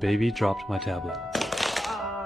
baby dropped my tablet.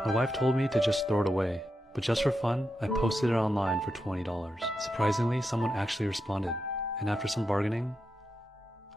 My wife told me to just throw it away, but just for fun, I posted it online for $20. Surprisingly, someone actually responded, and after some bargaining,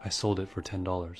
I sold it for $10.